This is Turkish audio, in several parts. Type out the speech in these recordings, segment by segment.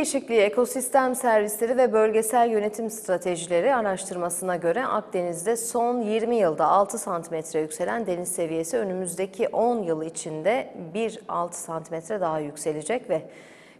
değişikliği, ekosistem servisleri ve bölgesel yönetim stratejileri araştırmasına göre Akdeniz'de son 20 yılda 6 santimetre yükselen deniz seviyesi önümüzdeki 10 yıl içinde 1-6 santimetre daha yükselecek ve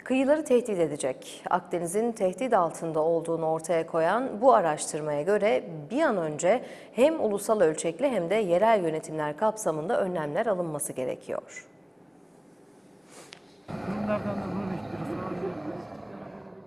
kıyıları tehdit edecek. Akdeniz'in tehdit altında olduğunu ortaya koyan bu araştırmaya göre bir an önce hem ulusal ölçekli hem de yerel yönetimler kapsamında önlemler alınması gerekiyor.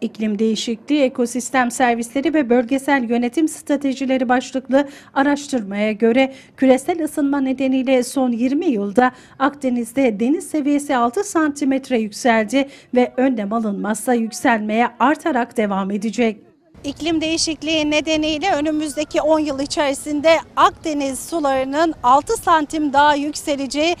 İklim değişikliği, ekosistem servisleri ve bölgesel yönetim stratejileri başlıklı araştırmaya göre küresel ısınma nedeniyle son 20 yılda Akdeniz'de deniz seviyesi 6 santimetre yükseldi ve önlem alınmazsa yükselmeye artarak devam edecek. İklim değişikliği nedeniyle önümüzdeki 10 yıl içerisinde Akdeniz sularının 6 santim daha yükseleceği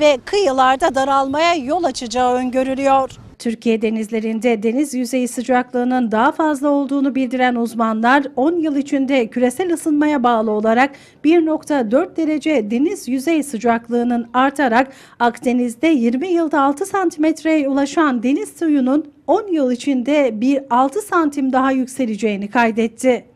ve kıyılarda daralmaya yol açacağı öngörülüyor. Türkiye denizlerinde deniz yüzeyi sıcaklığının daha fazla olduğunu bildiren uzmanlar 10 yıl içinde küresel ısınmaya bağlı olarak 1.4 derece deniz yüzey sıcaklığının artarak Akdeniz'de 20 yılda 6 santimetreye ulaşan deniz suyunun 10 yıl içinde bir 6 santim daha yükseleceğini kaydetti.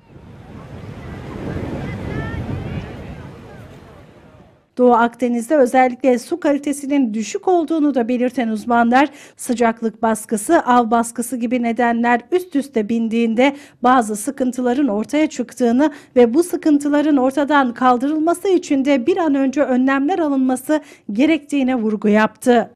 Doğu Akdeniz'de özellikle su kalitesinin düşük olduğunu da belirten uzmanlar sıcaklık baskısı, av baskısı gibi nedenler üst üste bindiğinde bazı sıkıntıların ortaya çıktığını ve bu sıkıntıların ortadan kaldırılması için de bir an önce önlemler alınması gerektiğine vurgu yaptı.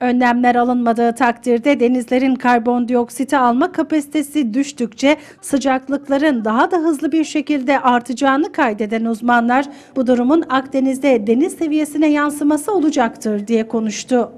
Önlemler alınmadığı takdirde denizlerin karbondioksiti alma kapasitesi düştükçe sıcaklıkların daha da hızlı bir şekilde artacağını kaydeden uzmanlar bu durumun Akdeniz'de deniz seviyesine yansıması olacaktır diye konuştu.